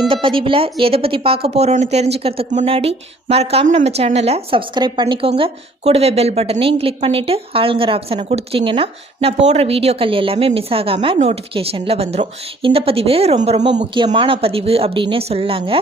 இந்த பதிவில் எதை பற்றி பார்க்க போகிறோன்னு தெரிஞ்சுக்கிறதுக்கு முன்னாடி மறக்காமல் நம்ம சேனலை சப்ஸ்கிரைப் பண்ணிக்கோங்க. கூடவே பெல் பட்டனையும் கிளிக் பண்ணிவிட்டு ஆளுங்கிற ஆப்ஷனை கொடுத்துட்டிங்கன்னா நான் போடுற வீடியோக்கள் எல்லாமே மிஸ் ஆகாமல் நோட்டிஃபிகேஷனில் வந்துடும் இந்த பதிவு ரொம்ப ரொம்ப முக்கியமான பதிவு அப்படின்னே சொல்லலாங்க.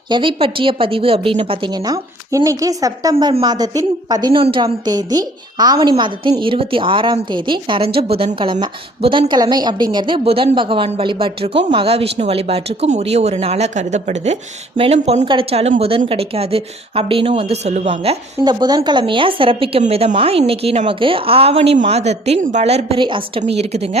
எதை பற்றிய பதிவு அப்படின்னு பார்த்தீங்கன்னா இன்றைக்கி செப்டம்பர் மாதத்தின் பதினொன்றாம் தேதி ஆவணி மாதத்தின் இருபத்தி ஆறாம் தேதி நிறைஞ்ச புதன்கிழமை. புதன்கிழமை அப்படிங்கிறது புதன் பகவான் வழிபாட்டிற்கும் மகாவிஷ்ணு வழிபாட்டிற்கும் உரிய ஒரு நாளாக கருதப்படுது. மேலும் பொன் கிடைச்சாலும் புதன் கிடைக்காது அப்படின்னும் வந்து சொல்லுவாங்க. இந்த புதன்கிழமையை சிறப்பிக்கும் விதமாக இன்னைக்கு நமக்கு ஆவணி மாதத்தின் வளர்பிறை அஷ்டமி இருக்குதுங்க.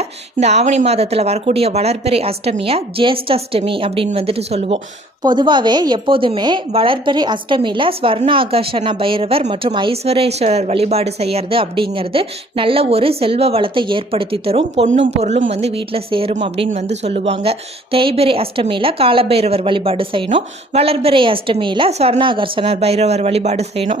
இந்த ஆவணி மாதத்தில் வரக்கூடிய வளர்பிறை அஷ்டமியை ஜேஷ்டஷ்டமி அப்படின்னு வந்துட்டு சொல்லுவோம். பொதுவாகவே எப்போதுமே வளர்பிறை அஷ்டமியில் ஸ்வர்ண ஆகர்ஷண பைரவர் மற்றும் ஐஸ்வரேஸ்வரர் வழிபாடு செய்யறது அப்படிங்கிறது நல்ல ஒரு செல்வ வளத்தை ஏற்படுத்தி தரும். பொண்ணும் பொருளும் வந்து வீட்டில் சேரும் அப்படின்னு வந்து சொல்லுவாங்க. தேய்பிரை அஷ்டமியில் காலபைரவர் வழிபாடு செய்யணும். வளர்பிறை அஷ்டமியில் ஸ்வர்ணாகர்ஷணர் பைரவர் வழிபாடு செய்யணும்.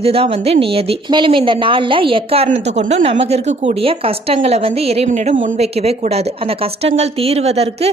இதுதான் வந்து நியதி. மேலும் இந்த நாளில் எக்காரணத்தை கொண்டும் நமக்கு இருக்கக்கூடிய கஷ்டங்களை வந்து இறைவனிடம் முன்வைக்கவே கூடாது. அந்த கஷ்டங்கள் தீர்வதற்கு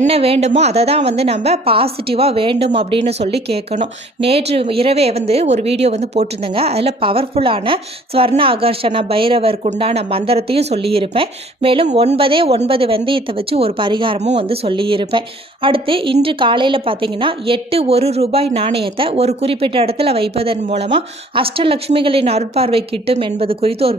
என்ன வேண்டுமோ அதை தான் வந்து நம்ம பாசிட்டிவாக வேண்டும் அப்படின்னு சொல்லி கேட்கணும். நேற்று இரவே வந்து ஒரு வீடியோ வந்து போட்டிருந்தேங்க. அதில் பவர்ஃபுல்லான ஸ்வர்ண ஆகர்ஷண பைரவருக்கு உண்டான மந்திரத்தையும் சொல்லியிருப்பேன். மேலும் ஒன்பதே ஒன்பது வெந்தயத்தை வச்சு ஒரு பரிகாரமும் வந்து சொல்லியிருப்பேன். அடுத்து இன்று காலையில் பார்த்தீங்கன்னா எட்டு ஒரு ரூபாய் நாணயத்தை ஒரு குறிப்பிட்ட இடத்துல வைப்பதன் மூலமாக அஷ்டலக்ஷ்மிகளின் அருட்பார்வை கிட்டும் என்பது குறித்து ஒரு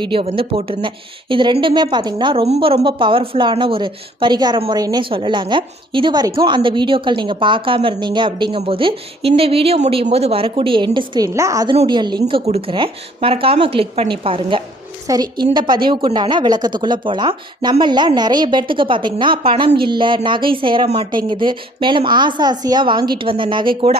வீடியோ வந்து போட்டிருந்தேன். இது ரெண்டுமே பார்த்தீங்கன்னா ரொம்ப ரொம்ப பவர்ஃபுல்லான ஒரு பரிகார முறைன்னே சொல்லலாங்க. இது வரைக்கும் அந்த வீடியோக்கள் நீங்கள் பார்க்காம இருந்தீங்க அப்படிங்கும்போது இந்த வீடியோ முடியும் போது வரக்கூடிய எண்டு ஸ்க்ரீனில் அதனுடைய லிங்க்கை கொடுக்குறேன். மறக்காமல் கிளிக் பண்ணி பாருங்கள் சரி இந்த பதிவுக்குண்டான விளக்கத்துக்குள்ளே போகலாம் நம்மளில் நிறைய பேர்த்துக்கு பார்த்திங்கன்னா பணம் இல்லை நகை சேர மாட்டேங்குது. மேலும் ஆசாசியாக வாங்கிட்டு வந்த நகை கூட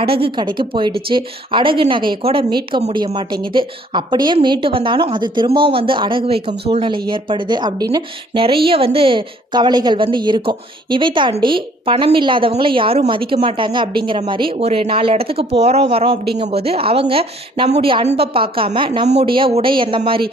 அடகு கடைக்கு போயிடுச்சு. அடகு நகையை கூட மீட்க முடிய மாட்டேங்குது. அப்படியே மீட்டு வந்தாலும் அது திரும்பவும் வந்து அடகு வைக்கும் சூழ்நிலை ஏற்படுது அப்படின்னு நிறைய வந்து கவலைகள் வந்து இருக்கும். இவை தாண்டி பணம் இல்லாதவங்களை யாரும் மதிக்க மாட்டாங்க அப்படிங்கிற மாதிரி ஒரு நாலு இடத்துக்கு போகிறோம் வரோம் அப்படிங்கும்போது அவங்க நம்முடைய அன்பை பார்க்காம நம்முடைய உடை எந்த மாதிரி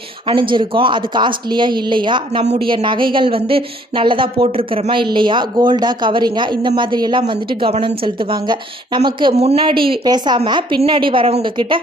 அணிஞ்சிருக்கோம் அது காஸ்ட்லியா இல்லையா? நம்முடைய நகைகள் வந்து நல்லதாக போட்டிருக்கிறோமா இல்லையா? கோல்டா கவரிங்கா இந்த மாதிரியெல்லாம் வந்துட்டு கவனம் செலுத்துவாங்க. நமக்கு முன்னாடி பேசாமல் பின்னாடி வரவங்க கிட்ட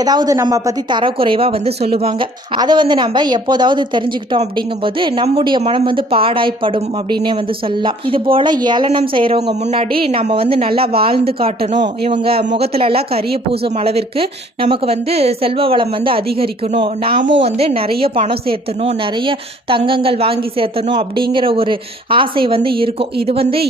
ஏதாவது நம்ம பற்றி தரக்குறைவாக வந்து சொல்லுவாங்க. அதை வந்து நம்ம எப்போதாவது தெரிஞ்சுக்கிட்டோம் அப்படிங்கும்போது நம்முடைய மனம் வந்து பாடாய்ப்படும் அப்படின்னே வந்து சொல்லலாம். இது போல் ஏளனம் செய்கிறவங்க முன்னாடி நம்ம வந்து நல்லா வாழ்ந்து காட்டணும். இவங்க முகத்துல எல்லாம் கரிய பூசும் அளவிற்கு நமக்கு வந்து செல்வ வளம் வந்து அதிகரிக்கணும். நாமும் வந்து நிறைய பணம் சேர்த்தணும் நிறைய தங்கங்கள் வாங்கி சேர்த்தணும் அப்படிங்கிற ஒரு ஆசை வந்து இருக்கும். இது வந்து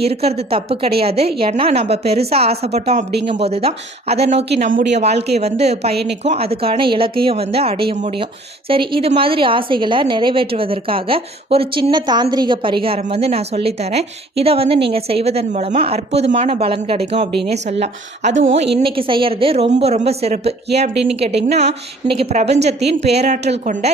இருக்கிறது தப்பு கிடையாது. ஏன்னா நம்ம பெருசாக ஆசைப்பட்டோம் அப்படிங்கும்போது தான் அதை நோக்கி நம்முடைய வாழ்க்கை வந்து பயணிக்கும். அதுக்கான இலக்கையும் வந்து அடைய முடியும். சரி இது மாதிரி ஆசைகளை நிறைவேற்றுவதற்காக ஒரு சின்ன தாந்திரிக பரிகாரம் வந்து நான் சொல்லித்தரேன். இதை வந்து நீங்கள் செய்வதன் மூலமாக அற்புதமான பலன் கிடைக்கும் அப்படின்னே சொல்லலாம். அதுவும் இன்னைக்கு செய்கிறது ரொம்ப ரொம்ப சிறப்பு. ஏன் அப்படின்னு கேட்டிங்கன்னா இன்னைக்கு பிரபஞ்சத்தின் பேராற்றல் கொண்ட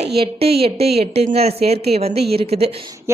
எட்டு எட்டு எட்டு எட்டுங்கிற சேர்க்கை வந்து இருக்குது.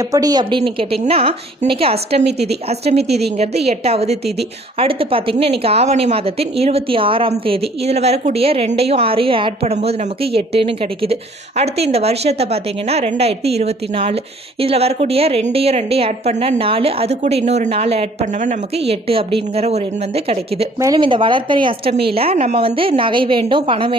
எப்படி அப்படின்னு கேட்டிங்கன்னா இன்னைக்கு அஷ்டமி திதி. அஷ்டமி திதிங்கிறது எட்டாவது திதி. அடுத்து பார்த்திங்கன்னா இன்னைக்கு ஆவணி மாதத்தின் இருபத்தி ஆறாம் தேதி. இதில் வரக்கூடிய ரெண்டையும் ஆறையும் ஆட் பண்ணும்போது நமக்கு எட்டுன்னு கிடைக்குது. அடுத்து இந்த வருஷத்தை பார்த்தீங்கன்னா ரெண்டாயிரத்தி இருபத்தி நாலு. இதில் வரக்கூடிய ரெண்டையும் ரெண்டையும் ஆட் பண்ணால் நாலு. அது கூட இன்னொரு நாலு ஆட் பண்ணவன் நமக்கு எட்டு அப்படிங்கிற ஒரு எண் வந்து கிடைக்குது. மேலும் இந்த வளர்ப்பறை அஷ்டமியில் நம்ம வந்து நகை வேண்டும் பணம்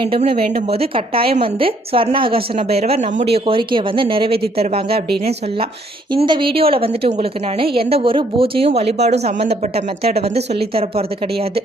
வேண்டும்னு வேண்டும் போது கட்டாயம் வந்து ஸ்வர்ணாகர்ஷண பைரவர் பைரவர் நம்முடைய கோரிக்கையை வந்து நிறைவேற்றி தருவாங்க அப்படின்னே சொல்லலாம். இந்த வீடியோவில் வந்துட்டு உங்களுக்கு நான் எந்த ஒரு பூஜையும் வழிபாடும் சம்மந்தப்பட்ட மெத்தடை வந்து சொல்லித்தர போகிறது கிடையாது.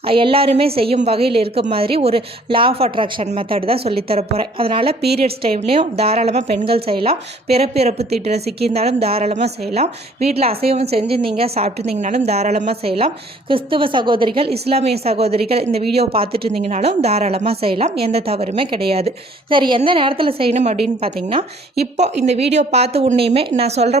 எல்லாருமே செய்யும் வகையில் இருக்க மாதிரி ஒரு லா ஆஃப் அட்ராக்ஷன் மெத்தட் தான் சொல்லித்தர போகிறேன் அதனால் பீரியட்ஸ் டைம்லேயும் தாராளமாக பெண்கள் செய்யலாம். பிறப்பிறப்பு தீட்டுற சிக்கியிருந்தாலும் தாராளமாக செய்யலாம். வீட்டில் அசைவம் செஞ்சுருந்தீங்க சாப்பிட்ருந்தீங்கனாலும் தாராளமாக செய்யலாம். கிறிஸ்துவ சகோதரிகள் இஸ்லாமிய சகோதரிகள் இந்த வீடியோ பார்த்துட்டு இருந்தீங்கனாலும் தாராளமாக செய்யலாம். எந்த தவறுமே கிடையாது. சரி எந்த நேரத்தில் செய்யணும் அப்படின்னு பார்த்தீங்கன்னா இப்போ இந்த வீடியோ பார்த்து உன்னையுமே நான் சொல்கிற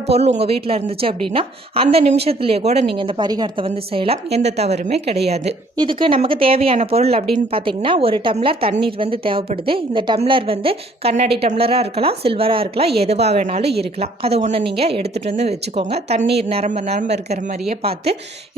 பொருள் உங்கள் வீட்டில் இருந்துச்சு அப்படின்னா அந்த நிமிஷத்துலேயே கூட நீங்கள் இந்த பரிகாரத்தை வந்து செய்யலாம். எந்த தவறுமே கிடையாது. இதுக்கு நமக்கு தேவையான பொருள் அப்படின்னு பார்த்தீங்கன்னா ஒரு டம்ளர் தண்ணீர் வந்து தேவைப்படுது. இந்த டம்ளர் வந்து கண்ணாடி டம்ளராக இருக்கலாம் சில்வராக இருக்கலாம் எதுவாக வேணாலும் இருக்கலாம். அதை ஒன்று நீங்கள் எடுத்துகிட்டு வந்து வச்சுக்கோங்க. தண்ணீர் நரம்ப நரம்ப இருக்கிற மாதிரியே பார்த்து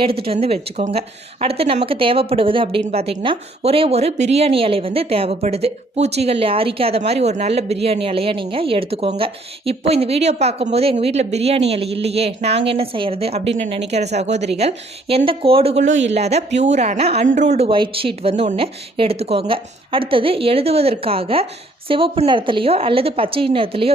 எடுத்துகிட்டு வந்து வச்சுக்கோங்க. அடுத்து நமக்கு தேவைப்படுவது அப்படின்னு பார்த்தீங்கன்னா ஒரே ஒரு பிரியாணி இலை வந்து தேவைப்படுது. பூச்சிகள் அரிக்காத மாதிரி ஒரு நல்ல பிரியாணி அலை நிறைய நீங்கள் எடுத்துக்கோங்க. இப்போ இந்த வீடியோ பார்க்கும்போது எங்கள் வீட்டில் பிரியாணி இலை இல்லையே நாங்கள் என்ன செய்யறது அப்படின்னு நினைக்கிற சகோதரிகள் எந்த கோடுகளும் இல்லாத பியூரான அன்ரூல்டு ஒயிட் ஷீட் வந்து ஒன்று எடுத்துக்கோங்க. அடுத்தது எழுதுவதற்காக சிவப்பு நிறத்துலையோ அல்லது பச்சை நிறத்துலையோ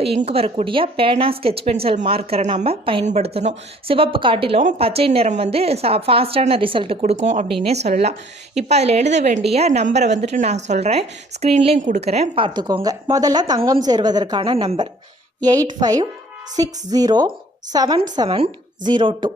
இங்க் வரக்கூடிய பேனா ஸ்கெச் பென்சில் மார்க்கரை நம்ம பயன்படுத்தணும். சிவப்பு காட்டிலும் பச்சை நிறம் வந்து ஃபாஸ்டான ரிசல்ட் கொடுக்கும் அப்படின்னே சொல்லலாம். இப்போ அதில் எழுத வேண்டிய நம்பரை வந்துட்டு நான் சொல்கிறேன் ஸ்க்ரீன்லேயும் கொடுக்குறேன். பார்த்துக்கோங்க. முதல்ல தங்கம் சேருவதற்கான number. Eight five six zero seven seven zero two.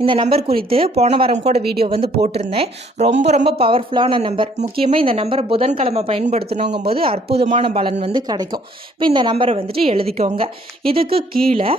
இந்த நம்பர் குறித்து போன வாரம் கூட வீடியோ வந்து போட்டிருந்தேன். ரொம்ப ரொம்ப பவர்ஃபுல்லான நம்பர். முக்கியமாக இந்த நம்பரை புதன்கிழமை பயன்படுத்தினோங்கும் போது அற்புதமான பலன் வந்து கிடைக்கும். இப்போ இந்த நம்பரை வந்துட்டு எழுதிக்கோங்க. இதுக்கு கீழே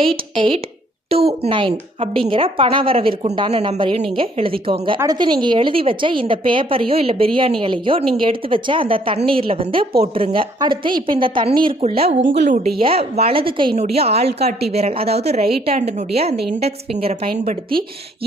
எயிட் எயிட் டூ நைன் அப்படிங்கிற பணவரவிற்குண்டான நம்பரையும் நீங்கள் எழுதிக்கோங்க. அடுத்து நீங்கள் எழுதி வச்ச இந்த பேப்பரையோ இல்லை பிரியாணி இலையோ நீங்கள் எடுத்து வச்ச அந்த தண்ணீரில் வந்து போட்டுருங்க. அடுத்து இப்போ இந்த தண்ணீருக்குள்ள உங்களுடைய வலது கையினுடைய ஆள்காட்டி விரல் அதாவது ரைட் ஹேண்டினுடைய அந்த இண்டெக்ஸ் ஃபிங்கரை பயன்படுத்தி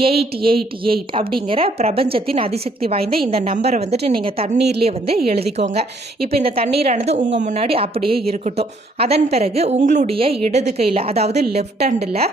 எயிட் எயிட் எயிட் அப்படிங்கிற பிரபஞ்சத்தின் அதிசக்தி வாய்ந்த இந்த நம்பரை வந்துட்டு நீங்கள் தண்ணீர்லேயே வந்து எழுதிக்கோங்க. இப்போ இந்த தண்ணீரானது உங்கள் முன்னாடி அப்படியே இருக்கட்டும். அதன் பிறகு உங்களுடைய இடது கையில் அதாவது லெஃப்ட் ஹேண்டில்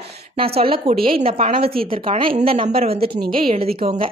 நான் சொல்லக்கூடிய இந்த பணவசியத்திற்கான இந்த நம்பரை வந்துட்டு நீங்கள் எழுதிக்கோங்க.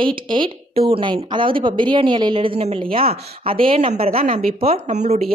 எயிட் எயிட் டூ நைன் அதாவது இப்போ பிரியாணி இலையில் எழுதினோம் இல்லையா? அதே நம்பர் தான் நம்ம இப்போ நம்மளுடைய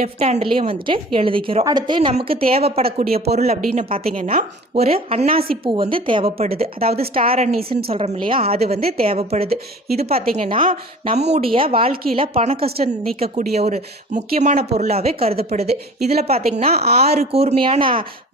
லெஃப்ட் ஹேண்ட்லேயும் வந்துட்டு எழுதிக்கிறோம். அடுத்து நமக்கு தேவைப்படக்கூடிய பொருள் அப்படின்னு பார்த்தீங்கன்னா ஒரு அன்னாசி பூ வந்து தேவைப்படுது. அதாவது ஸ்டார் அன்னீஸ்ன்னு சொல்கிறோம் இல்லையா? அது வந்து தேவைப்படுது. இது பார்த்திங்கன்னா நம்முடைய வாழ்க்கையில் பண கஷ்டம் நீக்கக்கூடிய ஒரு முக்கியமான பொருளாகவே கருதப்படுது. இதில் பார்த்திங்கன்னா ஆறு கூர்மையான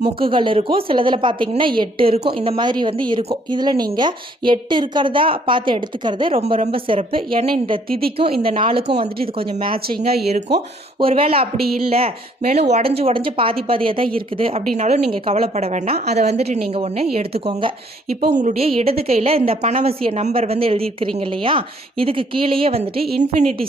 முக்குகள் இருக்கும். சிலதில் பார்த்திங்கன்னா எட்டு இருக்கும். இந்த மாதிரி வந்து இருக்கும். இதில் நீங்கள் எட்டு இருக்கிறதா பார்த்து எடுத்துக்கிறது ரொம்ப ரொம்ப ரொம்ப சிறப்பு. ஏன்னா இந்த திதிக்கும் இந்த நாளுக்கும் வந்துட்டு இது கொஞ்சம் மேட்சிங்காக இருக்கும். ஒருவேளை அப்படி இல்லை மேலும் உடஞ்சி உடஞ்சி பாதி பாதியாக தான் இருக்குது அப்படின்னாலும் நீங்கள் கவலைப்பட வேண்டாம். அதை வந்துட்டு நீங்கள் ஒன்று எடுத்துக்கோங்க. இப்போ உங்களுடைய இடது கையில் இந்த பணவசிய நம்பர் வந்து எழுதியிருக்கிறீங்க இல்லையா? இதுக்கு கீழேயே வந்துட்டு இன்ஃபினிட்டி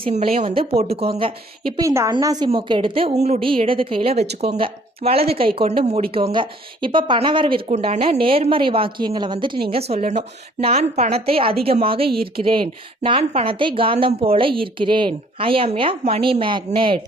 சிம்பிளையும் வந்து போட்டுக்கோங்க. இப்போ இந்த அன்னாசி மொக்கை எடுத்து உங்களுடைய இடது கையில் வச்சுக்கோங்க. வலது கை கொண்டு மூடிக்கோங்க. இப்போ பணவரவிற்குண்டான நேர்மறை வாக்கியங்களை வந்துட்டு நீங்கள் சொல்லணும். நான் பணத்தை அதிகமாக ஈர்க்கிறேன். நான் பணத்தை காந்தம் போல ஈர்க்கிறேன். ஐ ஆம் ஏ மணி மேக்னெட்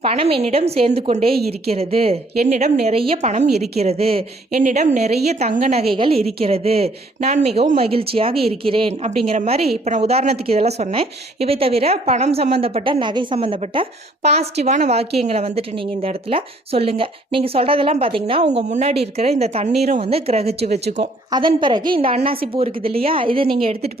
பணம் என்னிடம் சேர்ந்து கொண்டே இருக்கிறது. என்னிடம் நிறைய பணம் இருக்கிறது. என்னிடம் நிறைய தங்க நகைகள் இருக்கிறது. நான் மிகவும் மகிழ்ச்சியாக இருக்கிறேன். அப்படிங்கிற மாதிரி இப்போ நான் உதாரணத்துக்கு இதெல்லாம் சொன்னேன். இவை தவிர பணம் சம்மந்தப்பட்ட நகை சம்மந்தப்பட்ட பாசிட்டிவான வாக்கியங்களை வந்துட்டு நீங்கள் இந்த இடத்துல சொல்லுங்கள் நீங்கள் சொல்கிறதெல்லாம் பார்த்தீங்கன்னா உங்கள் முன்னாடி இருக்கிற இந்த தண்ணீரும் வந்து கிரகிச்சு வச்சுக்கும். அதன் பிறகு இந்த அன்னாசி பூ இருக்குது இல்லையா? இதை நீங்கள் எடுத்துகிட்டு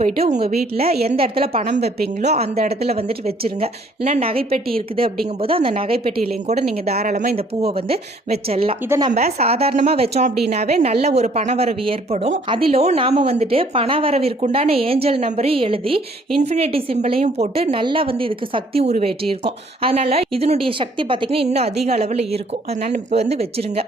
போயிட்டு உங்கள் வீட்டில் எந்த இடத்துல பணம் வைப்பீங்களோ அந்த இடத்துல வந்துட்டு வச்சுருங்க. இல்லைன்னா நகைப்பெட்டி இருக்குது அப்படிங்கும்போது அந்த நகை நகைப்பெட்டியிலையும் கூட நீங்கள் தாராளமாக இந்த பூவை வந்து வச்சிடலாம். இதை நம்ம சாதாரணமாக வச்சோம் அப்படின்னாவே நல்ல ஒரு பணவரவு ஏற்படும். அதிலும் நாம் வந்துட்டு பணவரவிற்குண்டான ஏஞ்சல் நம்பரையும் எழுதி இன்ஃபினிட்டி சிம்பிளையும் போட்டு நல்லா வந்து இதுக்கு சக்தி உருவேற்றி இருக்கும் அதனால் இதனுடைய சக்தி பார்த்திங்கன்னா இன்னும் அதிக அளவில் இருக்கும். அதனால் இப்போ வந்து வச்சுருங்க.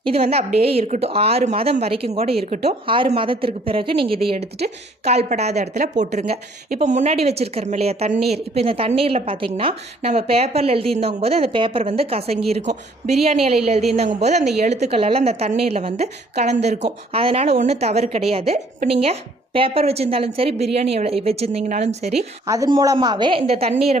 இது வந்து அப்படியே இருக்கட்டும். ஆறு மாதம் வரைக்கும் கூட இருக்கட்டும். ஆறு மாதத்திற்கு பிறகு நீங்கள் இதை எடுத்துகிட்டு கால்படாத இடத்துல போட்டுருங்க. இப்போ முன்னாடி வச்சுருக்கிறோம் இல்லையா? தண்ணீர். இப்போ இந்த தண்ணீரில் பார்த்தீங்கன்னா நம்ம பேப்பரில் எழுதியிருந்தவங்க போது அந்த பேப்பர் வந்து கசங்கி இருக்கும் பிரியாணி இலையில் எழுதியிருந்தவங்க போது அந்த எழுத்துக்கள் எல்லாம் அந்த தண்ணீரில் வந்து கலந்துருக்கும். அதனால் ஒன்றும் தவறு கிடையாது. இப்போ நீங்கள் பேப்பர் வச்சுருந்தாலும் சரி பிரியாணி வச்சுருந்தீங்கனாலும் சரி அதன் மூலமாகவே இந்த தண்ணீரை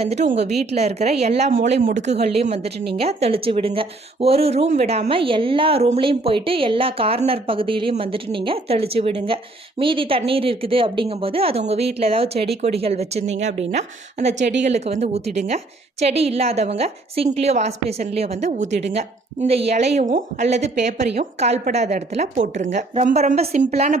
வந்துட்டு உங்கள் வீட்டில் இருக்கிற எல்லா மூளை முடுக்குகள்லையும் வந்துட்டு நீங்கள் தெளித்து விடுங்க. ஒரு ரூம் விடாமல் எல்லா ரூம்லேயும் போயிட்டு எல்லா கார்னர் பகுதியிலையும் வந்துட்டு நீங்கள் தெளித்து விடுங்க. மீதி தண்ணீர் இருக்குது அப்படிங்கும்போது அது உங்கள் வீட்டில் ஏதாவது செடி கொடிகள் வச்சுருந்தீங்க அப்படின்னா அந்த செடிகளுக்கு வந்து ஊற்றிடுங்க செடி இல்லாதவங்க சிங்க்லேயோ வாஷ் பேசன்லேயோ வந்து ஊற்றிடுங்க இந்த இலையவும் அல்லது பேப்பரையும் கால்படாத இடத்துல போட்டுருங்க. ரொம்ப ரொம்ப சிம்பிளான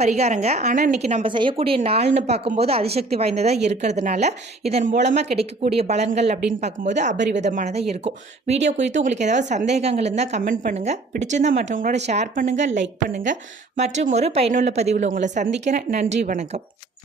பரிகாரங்க. ஆனால் இன்றைக்கி நம்ம செய்யக்கூடிய நாள்னு பார்க்கும்போது அதிசக்தி வாய்ந்ததாக இருக்கிறதுனால இதன் மூலமாக கிடைக்கக்கூடிய பலன்கள் அப்படின்னு பார்க்கும்போது அபரிவிதமானதாக இருக்கும். வீடியோ குறித்து உங்களுக்கு ஏதாவது சந்தேகங்கள் இருந்தால் கமெண்ட் பண்ணுங்கள் பிடிச்சிருந்தால் மற்றவங்களோட ஷேர் பண்ணுங்கள் லைக் பண்ணுங்கள் மற்றும் ஒரு பயனுள்ள பதிவில் உங்களை சந்திக்கிறேன். நன்றி வணக்கம்.